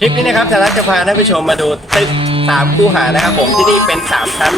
คลิปนี้นะครับธนัทจะพาท่านผู้ชมมาดูตึกสามคู่หานะครับผมที่นี่เป็นสามชั้น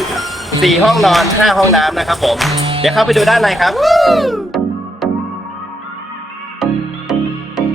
สี่ห้องนอนห้าห้องน้ำนะครับผม เดี๋ยวเข้าไปดูด้านในครับ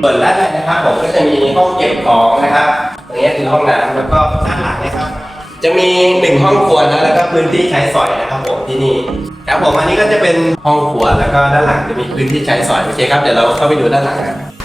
เปิดด้านในนะครับผมก็จะมีห้องเก็บของนะครับตรงนี้คือห้องน้ำแล้วก็ด้านหลังนะครับ จะมีหนึ่งห้องครัวนะแล้วก็พื้นที่ใช้สอยนะครับผมที่นี่ครับผมอันนี้ก็จะเป็นห้องครัวแล้วก็ด้านหลังจะมีพื้นที่ใช้สอยโอเคครับเดี๋ยวเราเข้าไปดูด้านหลังกัน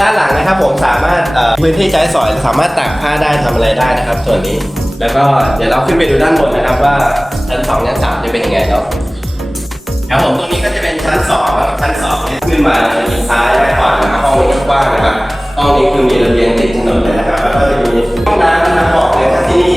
ด้านหลังนะครับผมสามารถเอ่อพื้นที่ใช้สอยสามารถตากผ้าได้ทำอะไรได้นะครับ ส่วนนี้ แล้วก็เดี๋ยวเราขึ้นไปดูด้านบนนะครับว่าชั้นสองชั้นสามจะเป็นยังไงเนาะครับผมตรงนี้ก็จะเป็นชั้นสองนะครับชั้นสองเนี่ยขึ้นมาจะมีซ้ายและขวานะครับห้องนี้กว้างนะครับห้องนี้คือมีระเบียงติดถนนเลยนะครับแล้วก็จะมีห้องน้ำนะครับบอกเลยครับที่นี่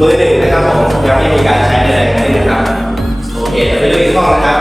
มือหนึ่งนะครับผมยังไม่มีการใช้ใดๆทั้งสิ้นนะครับโอเคเดี๋ยวไปดูอีกห้องนะครับ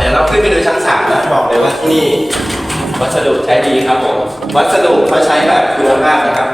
เรียบร้อยแล้วเดี๋ยวเราขึ้นไปดูชั้นสามนะบอกเลยว่าที่นี่วัสดุใช้ดีครับผมวัสดุเขาใช้แบบคุณภาพนะครับ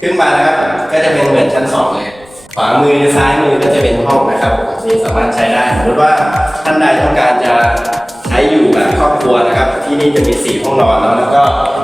ขึ้นมานะครับก็จะเป็นเหมือนชั้นสองเลยขวามือซ้ายมือก็จะเป็นห้องนะครับผมนี่สามารถใช้ได้สมมติว่าท่านใดต้องการจะใช้อยู่แบบครอบครัวนะครับ ที่นี่จะมีสี่ห้องนอนแล้วแล้วก็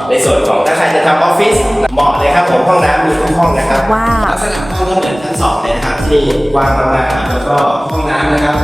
ในส่วนของถ้าใครจะทำออฟฟิศเหมาะเลยครับผมห้องน้ำมีทุกห้องนะครับว้าวลักษณะห้องก็เหมือนชั้นสองเลยนะครับที่นี่กว้างมากๆครับแล้วก็ห้องน้ำนะครับ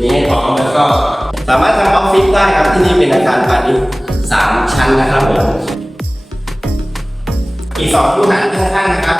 มีให้พร้อมแล้วก็ สามารถทำออฟฟิศได้ครับที่นี่เป็นอาคารพาณิชย์สามชั้นนะครับผมอีกสองคู่หาข้างๆนะครับ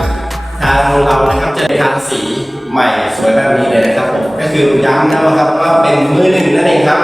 ทางเรานะครับจะได้ทางสีใหม่สวยแบบนี้เลยนะครับผมก็คือย้ำนะครับว่าเป็นมือหนึ่งนั่นเองครับ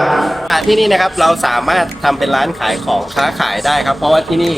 ที่นี่นะครับเราสามารถทำเป็นร้านขายของค้าขายได้ครับ เพราะว่าที่นี่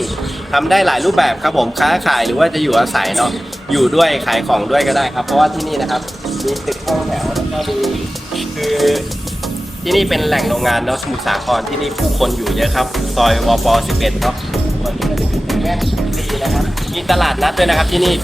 ทำได้หลายรูปแบบครับผมค้าขายหรือว่าจะอยู่อาศัยเนาะอยู่ด้วยขายของด้วยก็ได้ครับ เพราะว่าที่นี่นะครับ ดูตึกห้องแถวแล้วก็ดูคือที่นี่เป็นแหล่งโรงงานเนาะสมุทรสาครที่นี่ผู้คนอยู่เยอะครับ ซอยวป11เนาะวันนี้ก็จะเป็นแยกสี่นะครับมีตลาดนัดด้วยนะครับที่นี่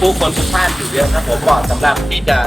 ผู้คนทุกท่านอยู่เยอะครับผมเหมาะสำหรับที่จะ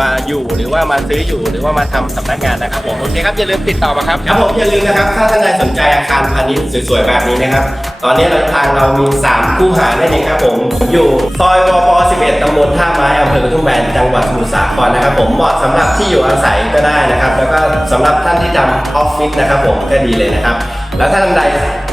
มาอยู่หรือว่ามาซื้ออยู่หรือว่ามาทำสำนักงานนะครับผมโอเคครับอย่าลืมติดต่อมาครับครับผมอย่าลืมนะครับถ้าท่านใดสนใจอาคารพาณิชย์สวยๆแบบนี้นะครับ ตอนนี้เราทางเรามี 3 คู่หาได้เลยครับผมอยู่ซอยวป11ตำบลท่าไม้อำเภอกระทุ่มแบนจังหวัดสมุทรสาครนะครับผมเหมาะสำหรับที่อยู่อาศัยก็ได้นะครับ แล้วก็สำหรับท่านที่ทำออฟฟิศนะครับผมก็ดีเลยนะครับ แล้วถ้าท่านใด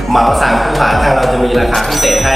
เหมาสามคู่หาทางเราจะมีราคาพิเศษให้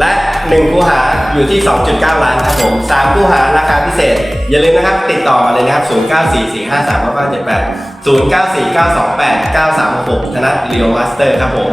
และ 1 คู่หาอยู่ที่ 2.9 ล้านครับผม 3 คู่หาราคาพิเศษ อย่าลืมนะครับ ติดต่อมาเลยนะครับ 0944539978 0949289366ธนัทเรียวมาสเตอร์ครับผม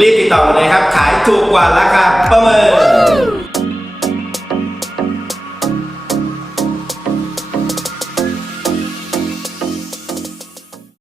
รีบติดต่อมาเลยครับ ขายถูกกว่าราคาประเมิน